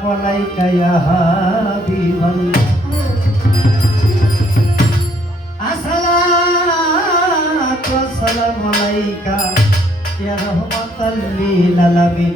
وعليك يا حبيب الله الصلاة والسلام عليك يا رحمة للعالمين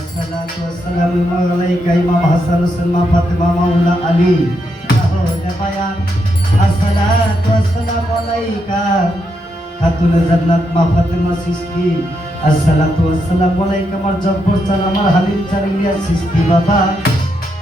الصلاة والسلام عليك إمام حسن حسين فاطمة مولى علي الصلاة والسلام عليك খাতুনে জান্নাত মা ফাতেমা সৃষ্টি আসসালাতু আসসালামু আলাইকা, আমার জব্বর চাল, আমার হাবিব চান ইয়া সৃষ্টি বাবা।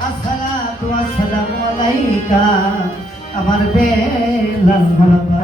আসসালাতু আসসালামু আলাইকা, আমার বেলাল বাবা।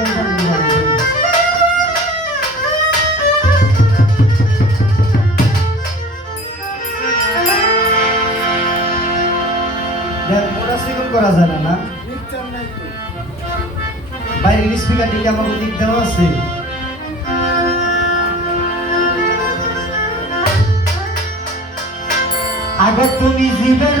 আগে তুমি জীবের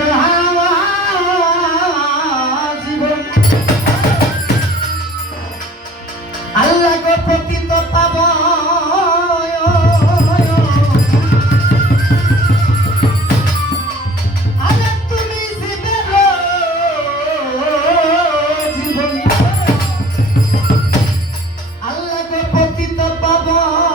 জীবন। আল্লাহ গো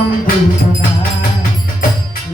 এমন দুর্ঘটনায়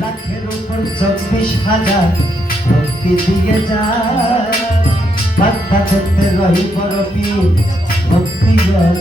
লাখের উপর চব্বিশ হাজার ভক্তি দিয়ে যায়। বার্তা করতে রহি বরফি ভক্তি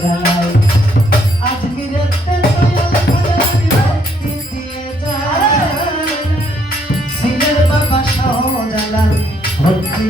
যায়। ভক্তি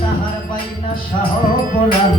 তাহার পাই না সাহ বলার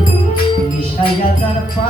মিশাইয়া তার পা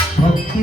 ভক্তি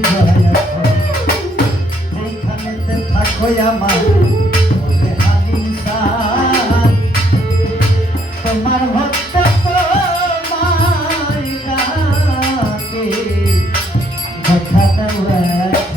যেখানেতে থাকো আমার। তোমার ভক্ত তোমার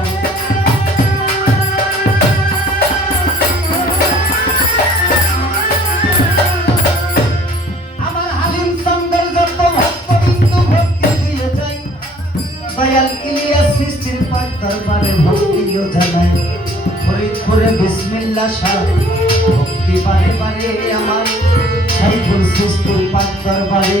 দরবারে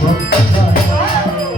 ভক্তি জানাই।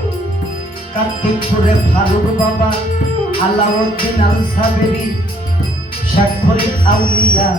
কার্তিকপুরে ফারুক বাবা, আলাউদ্দিন আল সাবেরি স্বাক্ষরী আউলিয়া,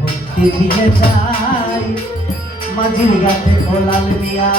ভক্তি দিয়ে যায় মাঝির গাতে গোলাল মিয়া,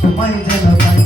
তোমায় যেন পাই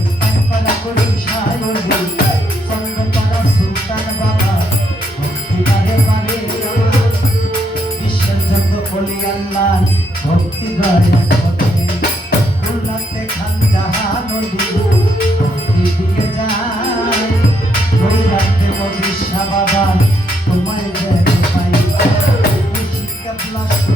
করি সায়নি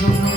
душу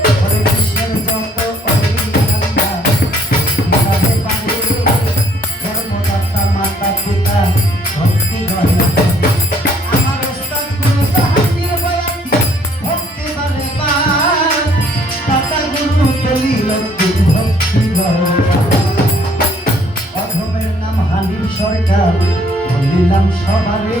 বলিলাম সবারে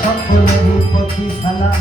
সকলেরই প্রতি সালাম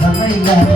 জানাইলাম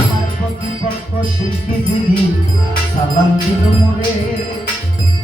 আমার প্রতিপক্ষ শিল্পীজীবী, সালাম দিল মোরে।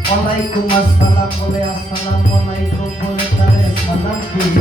ওয়ালাইকুম আসসালাম, বলে আসসালাম আলাইকুম, বলে তারে সালাম দিল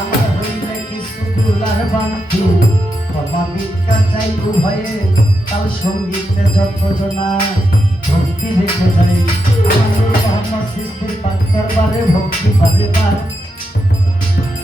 আমার হইলে কিছু গুলার বান্ধু ক্ষমা ভিক্ষা চাই উভয়ে তাল সঙ্গীতে যত জনা ভক্তি রেখে সৃষ্টির বারে ভক্তি পারে পার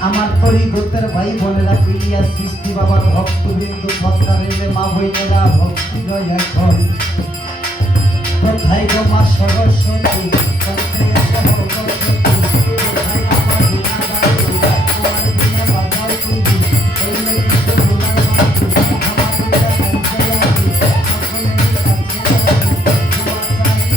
আমার তরি গোতের ভাই বোনেরা পিলিয়া সৃষ্টি বাবার ভক্তবৃন্দ ভক্তা রেলে মা বইনেরা ভক্তি জয় এখন কোথায় গো মা সরস্বতী?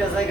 ভাই আমার